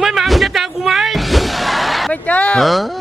งไม่มา มึงจะเจอกูไหม ไม่เจอ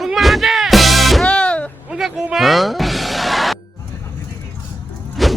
มึงมาดิเออ มึงกับกูไหม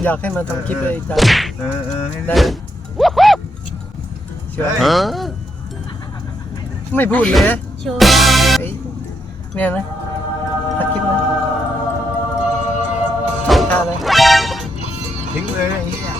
อยากให้มันทำคลิปเลยจ้ะเออเออให้ได้ไหมเชื่อไม่พูดเลยนะชัวเฮ้ยเนี่ยนะทำคลิปนะสองท่าเลยทิ้งเลยนะไอ้เหี้ย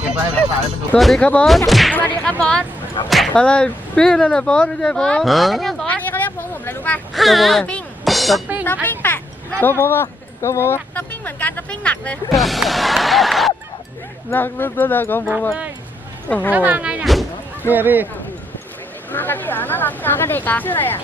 เก็บไว้รักษาให้มันดูสวัสดีครับบอสสวัสดีครับบอส อะไรพี่นั่นแหละบอสไม่ใช่ผมอันนี้บอสอันนี้เขาเรียกพวกผมอะไรรู้ป่ะพวกผมอะไรท็อปปิ้งท็อปปิ้งท็อปปิ้งแปะก็ผมอะก็ผมอะท็อปปิ้งเหมือนกันท็อปปิ้งหนักเลยนักรุ่นตัวของผมอะโอ้โหแล้วมาไงเนี่ย เนี่ยพี่มากับเสือน่ารักจังมากับเด็กอะชื่ออะไรอะ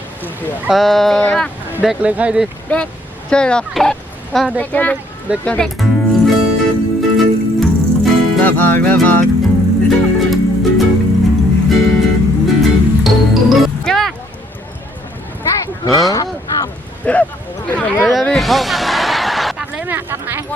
เอ่อเด็กหรือใครดี เด็ก ใช่เหรออะเด็กก็เด็กเด็กก็เด็กหน้าผากหน้าผาก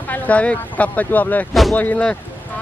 วนไปลงใช่พี่กลับประจวบเลยกลับบัวหินเลย อ๋อ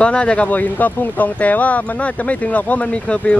ก็น่าจะกลับบัวหินก็พุ่งตรงแต่ว่ามันน่าจะไม่ถึงหรอกเพราะมันมีเคอร์ฟิว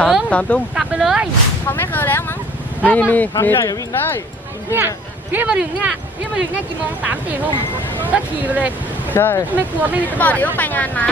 สามสามทุ่มกลับไปเลยเขาไม่เคยแล้วมั้งมีมีมีเนี่ยพี่มาถึงเนี่ยพี่มาถึงเนี่ยกี่โมงสามสี่ทุ่มก็ขี่ไปเลย ใช่ไม่กลัวไม่มีตะบอกดิว่าไปงานมา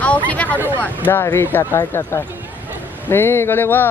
เอาคลิปให้เขาดูอะได้พี่จัดไปจัดไปนี่ก็เรียกว่า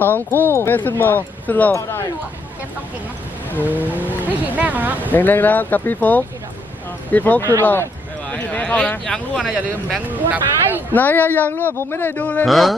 สองคู่เป็นสุดหมอสุดหล่อไม่รู้อะเจมส์ต้องเก่งนะนี่ไม่ขี่แม่ของเนาะเล็งๆแล้วกับพี่โฟกพี่โฟกสุดหล่อยังรั่วนะอย่าลืมแบงค์กลัวดับตายไหนอะยางรั่วผมไม่ได้ดูเลยเนี่ย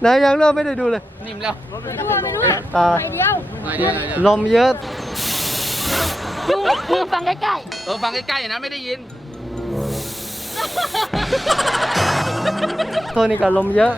ไหนยางรั่วไม่ได้ดูเลย นิ่มแล้วกลัวไม่รู้ตายไปเดียวหน่อยเดียวหน่อยเดียวลมเยอะยูยูฟังใกล้เออฟังใกล้ๆนะไม่ได้ยินโทษนี่กับลมเยอะ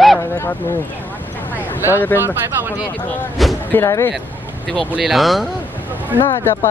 อ่านะครับนี่แล้วก็จะเป็นตอนไปเปล่าวันที่ที่ไหนพี่16 16บุรีแล้ว น่าจะไป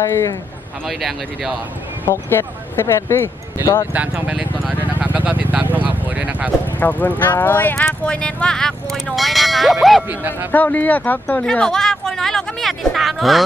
ทำเอาอีแดงเลยทีเดียวอะ6 7 11พี่อย่าลืก็มติดตามช่องแบงค์เล็กตัวน้อยด้วยนะครับ แล้วก็ติดตามช่องอาโคยด้วยนะครับขอบคุณคอารับ โคยอาโคยเน้นว่าอาโคยน้อยนะคะ ไม่ได้ผิดนะครับ เท่านี้อะครับเท่านี้ถ้าอะบอกว่าอาโคยน้อยเราก็ไม่อยากติดตามแล้วอะ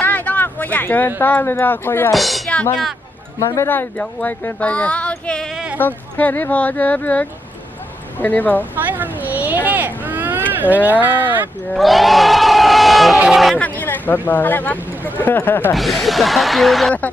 ใช่ต้องอาโคยใหญ่ เกินต้านเลยนะคนใหญ่อยากมันอยาก มันไม่ได้เดี๋ยวอวยเกินไปอ๋ไง อโอเคต้องแค่นี้พอเจ๊พี่เล็กแค่นี้พอ เขาให้ทำอย่างนี้ อืมเอมินิอฮาร์ทเย้โอเคแบงค์ทำอย่างนี้เลย รถมาอะไรวะจะคิวจะแล้ว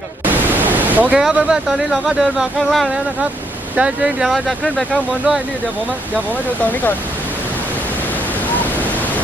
โอเคครับเพื่อนๆตอนนี้เราก็เดินมาข้างล่างแล้วนะครับใจจริงเดี๋ยวเราจะขึ้นไปข้างบนด้วยนี่เดี๋ยวผมมาเดี๋ยวผมมาดูตรงนี้ก่อน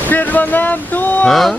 คิดว่าน้ำท่วม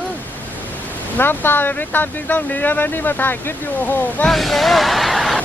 น้ำป่าแบบนี้ตามจริงต้องหนีใช่ไหมนี่มาถ่ายคลิปอยู่โอ้โหบ้าไปแล้ว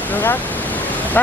ดูครับไป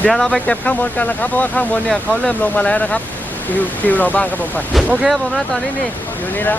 เดี๋ยวเราไปเก็บข้างบนกันนะครับ เพราะว่าข้างบนเนี่ยเขาเริ่มลงมาแล้วนะครับคิวคิวเราบ้างครับผมไปโอเคครับผมนะตอนนี้นี่อยู่นี่แล้ว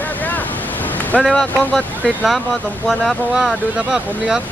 ก็เรียกว่ากล้องก็ติดน้ำพอสมควรนะครับ เพราะว่าดูสภาพผมนี่ครับ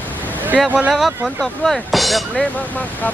เปียกหมดแล้วครับฝนตกด้วยแบบเละมากๆครับ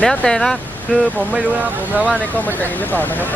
แล้วแต่นะ คือผมไม่รู้นะครับ ผมนะว่าในกล้องมันจะเห็นหรือเปล่านะครับ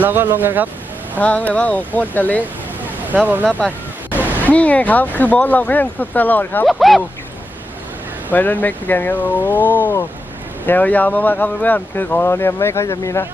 เราก็ลงกันครับ ทางแบบว่าโอ้โคตรจะเละนะครับผมนะไป นี่ไงครับ คือบอสเราก็ยังสุดตลอดครับดูไวรุ่นเม็กซิกันครับโอ้แถวยาวมากๆครับเพื่อนๆคือของเราเนี่ยไม่ค่อยจะมีนะ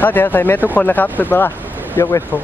ถ้าแถวใส่เม็ดทุกคนนะครับ สุดปะล่ะ ยกเว้นผม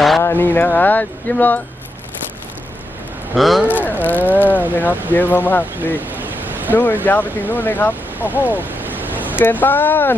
อ่า นี่นะ อ่า ยิ้มรอเออนะครับ เยอะมากๆดีนู่นยาวไปถึงนู่นเลยครับ โอ้โห เกินต้าน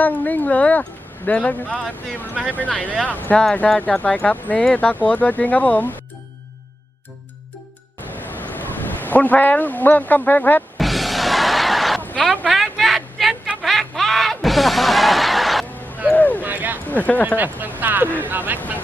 นั่งนิ่งเลยอะเดินแล้วอ้าวเอฟซีมันไม่ให้ไปไหนเลยอะ ใช่ใช่จัดไปครับ นี่ตาโกตัวจริงครับผม คุณแพนเมืองกำแพงเพชรกำแพง มาแกแม็กเมืองตากอ่าแม็กเมือง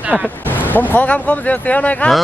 ผมขอคำคมเสียวๆหน่อยครับ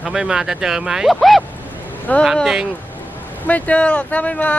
ถ้าไม่มาจะเจอไหมเออถามจริง ไม่เจอหรอกถ้าไม่มา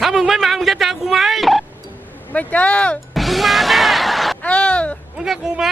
ถ้ามึงไม่มา มึงจะเจอกูไหมไม่เจอ มึงมาแน่เออมึงกับกูไหม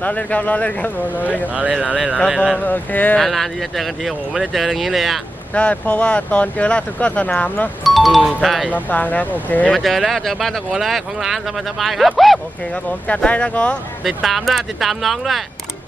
เราเล่นครับเราเล่นครับผมเราเล่นครับ เราเล่นเราเล่นเราครับเล่นผมโอเค นานๆที่จะเจอกันทีโอ้โหไม่ได้เจออย่างนี้เลยอะ ใช่เพราะว่าตอนเจอล่าสุดก็สนามเนาะอืมใช่สนามลำปางนะครับโอเคนี่มาเจอแล้วเจอบ้านตะโกแล้วของร้านสบายๆครับ โอเคครับผมจัดได้ตะโกติดตามด้วยติดตามน้องด้วย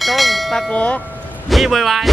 ต้องตะโกพี่วายวาย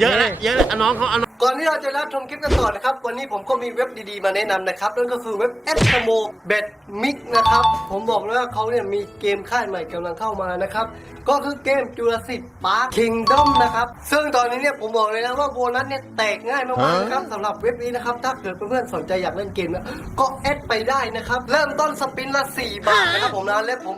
เยอะแล้วเยอะแล้วเอาน้องเขาเอาน้องก่อนที่เราจะรับชมคลิปกันต่อนะครับ วันนี้ผมก็มีเว็บดีๆมาแนะนำนะครับ นั่นก็คือเว็บ a s m o b e t Mix นะครับ ผมบอกเลยว่าเขาเนี่ยมีเกมค่ายใหม่กำลังเข้ามานะครับ ก็คือเกมจุลศิษย์ปาร์คคิงดอมนะครับ ซึ่งตอนนี้เนี่ยผมบอกเลยนะว่าโบนัสเนี่ยแตกง่ายมากๆนะครับสำหรับเว็บนี้นะครับ ถ้าเกิดเพื่อนๆสนใจอยากเล่นเกมนะก็แอดไปได้นะครับ เริ่มต้นสปินละ 4 บาทนะครับผมนะและผม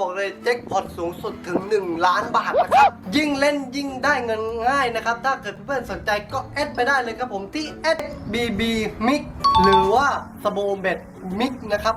บอกเลยแจ็คพอตสูงสุดถึง 1 ล้านบาทนะครับ ยิ่งเล่นยิ่งได้เงินง่ายนะครับ ถ้าเกิดเพื่อนๆสนใจก็แอดไปได้เลยครับผมที่แอด bb mix หรือว่าสโบเบดมิกนะครับ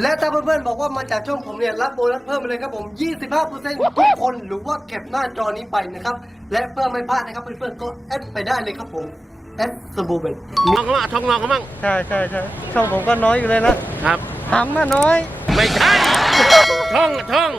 และถ้าเพื่อนๆบอกว่ามาจากช่องผมเนี่ยรับโบนัสเพิ่มไปเลยครับผม 25%ทุกคนหรือว่าเก็บหน้าจอนี้ไปนะครับ และเพื่อไม่พลาดนะครับเพื่อนๆก็แอดไปได้เลยครับผมแอดสบูเบนน้องเขามาช่องน้องเขามั่งใช่ใช่ใช่ช่องผมก็น้อยอยู่เลยนะครับทำมาน้อย ไม่ใช่ ช่องช่อง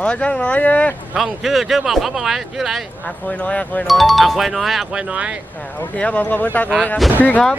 อ๋อช่องน้อยเองช่องชื่อชื่อบอกเขาบอกไว้ชื่ออะไรอาคุยน้อยอาคุยน้อยอาควายน้อยอาควายน้อยอ่าโอเคครับผมขอบคุณตาคุยครับ พี่ครับ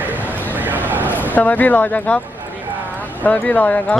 ทำไมพี่รอจังครับสวัสดีครับทำไมพี่รอจังครับ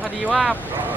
พอดีว่า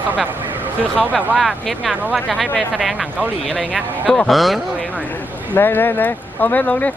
เขาแบบคือเขาแบบว่าเทสงานมาว่าจะให้ไปแสดงหนังเกาหลีอะไรเงี้ยก็เลยต้องเตรียมตัวเองหน่อยไหนไหนไหนเอาเม็ดลงดิ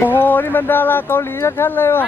โอ้โหนี่มันดาราเกาหลีชัดๆเลยว่ะ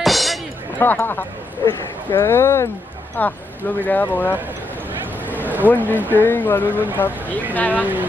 เกินอะรู้ไปแล้วครับผมนะ วุ่นจริงๆว่ะวุ่นๆครับยิ้มได้ปะอืม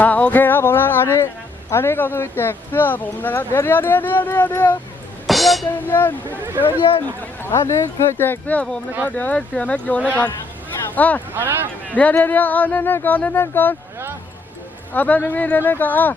อะโอเคครับผมนะอันนี้อันนี้ก็คือแจกเสื้อผมนะครับเดี๋ยวเดี๋ยวเดี๋ยวเดี๋ยวเดี๋ยวเดี๋ยวเดี๋ยวใจเย็นใจเย็นอันนี้คือแจกเสื้อผมนะครับเดี๋ยวให้เสียแม็กโยนแล้วกันอะเดี๋ยวเดี๋ยวเดี๋ยวเอาแน่นๆก่อนแน่นๆก่อนเอาแป๊บนึงพี่แน่นๆก่อนอะ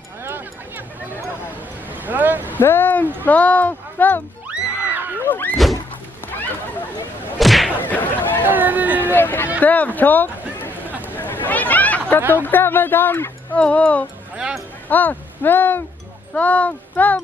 หนึ่งสองสาม แต้มชกกระตุกแต้มไม่ทันโอ้โหอะหนึ่งสองสาม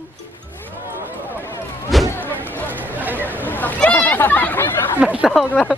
ไม่ตกแล้ว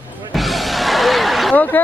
โอเค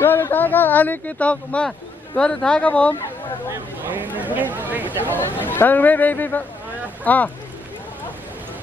ตัวสุดท้ายครับอันนี้คือตกมาตัวสุดท้ายครับผมตึงพี่พี่ดีอะ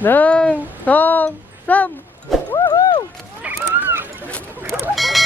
หนึ่งสองสาม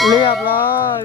เรียบร้อย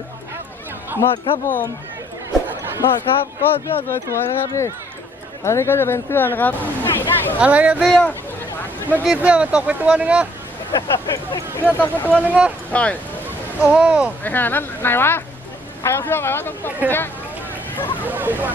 หมดครับผมหมดครับก็เสื้อสวยๆนะครับพี่อันนี้ก็จะเป็นเสื้อนะครับ อะไรอะเสื้อเมื่อกี้เสื้อมันตกไปตัวหนึงอะเสื้อตกไปตัวหนึงอะใช่โอ้โหไอ้ห่านั่นไหนวะใครเอาเสื้อไปวะต้องตบเนี้ย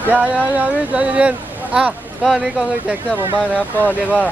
อย่าอย่าอย่าพี่ใจเย็นๆอะก็อันนี้ก็คือแจกเสื้อผมบ้างนะครับ ก็เรียกว่า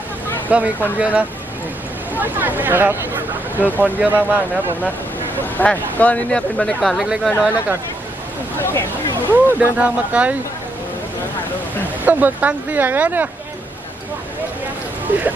ก็มีคนเยอะนะนะครับ คือคนเยอะมากๆนะครับผมนะ แต่ก็อันนี้เนี่ยเป็นบรรยากาศเล็กๆน้อยๆแล้วกันอู้เดินทางมาไกล ต้องเบิกตังค์เสียงแล้วเนี่ย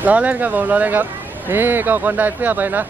ล้อเล่นครับผมล้อเล่นครับ นี่ก็คนได้เสื้อไปนะ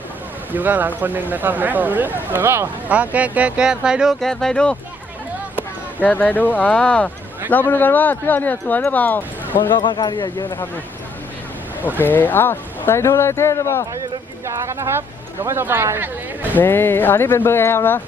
อยู่ข้างหลังคนหนึ่งนะครับแล้วก็หรือเปล่าอะแกะแกะแกะใส่ดู แกะใส่ดู แกะใส่ดูอ่าเรามาดูกันว่าเสื้อเนี่ยสวยหรือเปล่า คนก็ค่อนข้างที่จะเยอะนะครับนี่ โอเคอะใส่ดูเลยเท่หรือเปล่าอย่าลืมกินยากันนะครับ เดี๋ยวไม่สบาย นี่ อันนี้เป็นเบอร์แอลนะ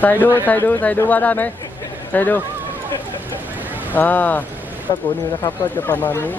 ใส่ดู ใส่ดู ใส่ดูว่าได้ไหม ใส่ดู อ่าตะกูนิวนะครับ ก็จะประมาณนี้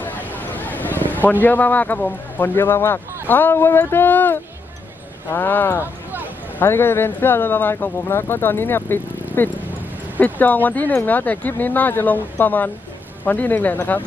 คนเยอะมากๆครับผม คนเยอะมากๆอ้าวไว้ไว้ตื้ออ่า อันนี้ก็จะเป็นเสื้อโดยประมาณของผมนะ ก็ตอนนี้เนี่ยปิด ปิด ปิดจองวันที่หนึ่งนะ แต่คลิปนี้น่าจะลงประมาณวันที่หนึ่งแหละนะครับ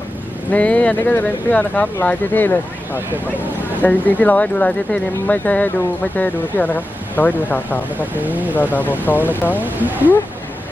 นี่ อันนี้ก็จะเป็นเสื้อนะครับ ลายเท่ๆเลยอ่าเสื้อก่อน แต่จริงๆที่เราให้ดูลายเท่ๆนี้ไม่ใช่ให้ดูไม่ใช่ให้ดูเสื้อนะครับ เราให้ดูสาวๆนะครับนี่เราสาวผมท้องนะครับ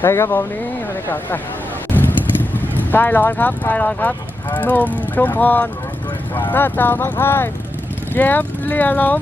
ใช่ครับผมนี่บรรยากาศไปกายร้อนครับกายร้อนครับหนุ่มชุมพร หน้าตามักค่ายแย้มเลียล้ม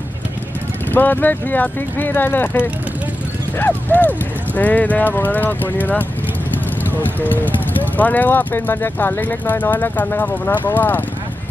เบิร์นไม่เพียทิ้งพี่ได้เลย นี่นะครับผมแล้วก็กูนิวนะโอเค ก็เรียกว่าเป็นบรรยากาศเล็กๆ น้อยๆ แล้วกันนะครับผมนะ เพราะว่า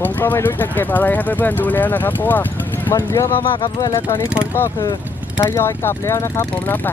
ผมก็ไม่รู้จะเก็บอะไรให้เพื่อนๆดูแล้วนะครับ เพราะว่ามันเยอะมากๆครับเพื่อนและตอนนี้คนก็คือทยอยกลับแล้วนะครับ ผมนะไป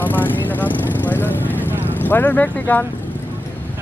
ประมาณนี้นะครับไวรุ่นวัยรุ่นเม็กซิกัน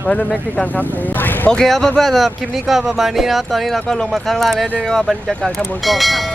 ไวรุ่นเม็กซิกันครับนี่โอเคครับเพื่อนๆสำหรับคลิปนี้ก็ประมาณนี้นะครับ ตอนนี้เราก็ลงมาข้างล่างแล้วเรียกว่าบรรยากาศข้างบนก็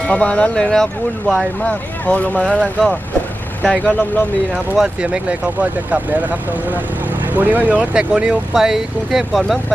ประมาณนั้นเลยนะครับวุ่นวายมาก พอลงมาข้างล่างก็ใจก็ล่มๆดีนะครับเพราะว่าเสียเม็กเลยเขาก็จะกลับแล้วนะครับตรงนี้นะโกนิวไม่อยู่แล้วแต่โกนิวไปกรุงเทพก่อนมั้งไป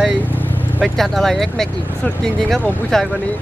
ไปจัดอะไรเอ็กแม็กอีกสุดจริง ๆ ครับผมผู้ชายคนนี้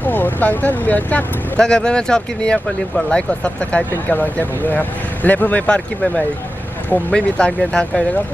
โอ้โหตังค์ท่านเหลือจัก ถ้าเกิดเพื่อนๆชอบคลิปนี้อย่าลืมกดไลค์กดซับสไครป์เป็นกำลังใจผมด้วยครับ และเพื่อไม่พลาดคลิปใหม่ๆ ผมไม่มีตังเดินทางไกลแล้วครับ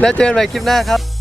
แล้วเจอกันใหม่คลิปหน้าครับ